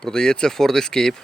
Продається Ford Escape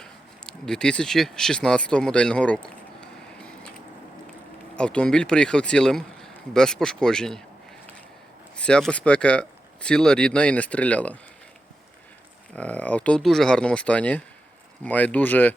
2016 модельного року. Автомобіль приїхав цілим, без пошкоджень. Вся безпека ціла, рідна і не стріляла. Е, Авто в дуже гарному стані. Має дуже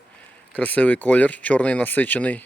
красивий колір, чорний насичений.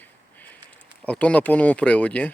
Авто на повному приводі.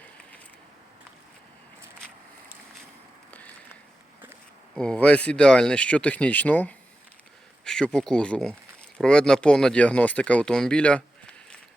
Весь ідеальний, що технічно, що по кузову. Проведена повна діагностика автомобіля.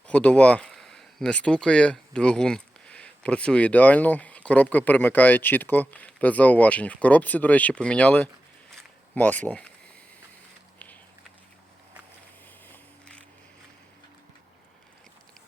Ходова не стукає, двигун працює ідеально, коробка перемикає чітко, без зауважень. В коробці, до речі, поміняли масло.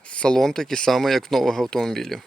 Салон такий самий, як в нових автомобілів.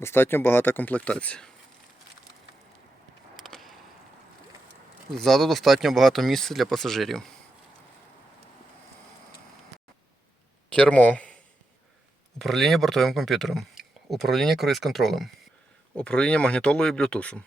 Достатньо багата комплектація. Ззаду достатньо багато місця для пасажирів. Кермо. Управління бортовим комп'ютером. Управління круїз-контролем. Управління магнітолою і блютусом.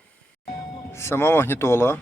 Сама магнітола.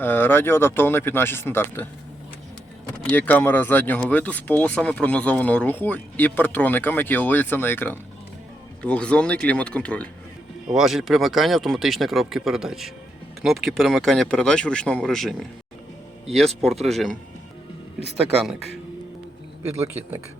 е, Радіоадаптована під наші стандарти. Є камера заднього виду з полосами прогнозованого руху і партрониками, які виводяться на екран. Двохзонний клімат-контроль. Важіль примикання автоматичної коробки передач. Кнопки перемикання передач в ручному режимі. Є спорт режим. Підстаканник. Підлокітник.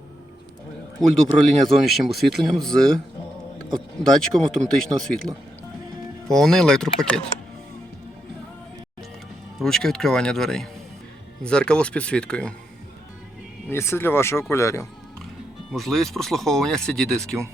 Пульт управління зовнішнім освітленням з датчиком автоматичного світла. Повний електропакет. Ручка відкривання дверей. Дзеркало з підсвіткою. Місце для ваших окулярів. Можливість прослуховування CD-дисків.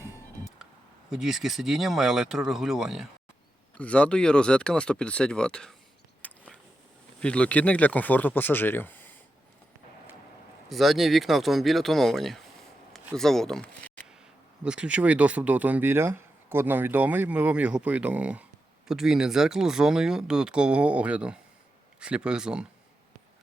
Водійське сидіння має електрорегулювання. Ззаду є розетка на 150 Вт. Підлокітник для комфорту пасажирів. Задні вікна автомобіля тоновані заводом. Безключовий доступ до автомобіля. Код нам відомий, ми вам його повідомимо. Подвійне дзеркало з зоною додаткового огляду сліпих зон.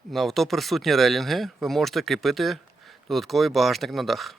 На авто присутні релінги, ви можете кріпити додатковий багажник на дах.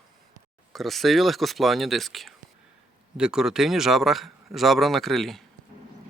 Красиві легкосплавні диски. Декоративні жабра, жабра на крилі.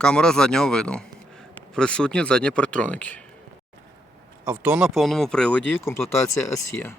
Камера заднього виду. Присутні задні партроники. Авто на повному приводі, комплектація SE.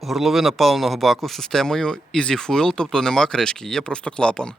Горловина паливного баку з системою Easy Fuel, тобто нема кришки, є просто клапан.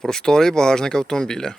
Просторий багажник автомобіля.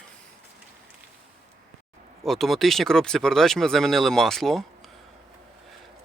В автоматичній коробці передач ми замінили масло.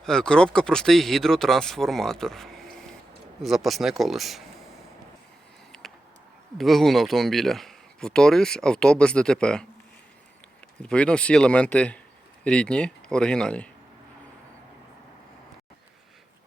Е, Коробка простий гідротрансформатор. Запасне колесо. Двигун автомобіля. Повторююсь, авто без ДТП. Відповідно, всі елементи рідні, оригінальні.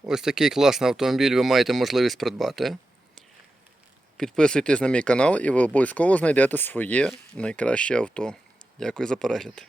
Ось такий класний автомобіль ви маєте можливість придбати. Підписуйтесь на мій канал і ви обов'язково знайдете своє найкраще авто. Дякую за перегляд.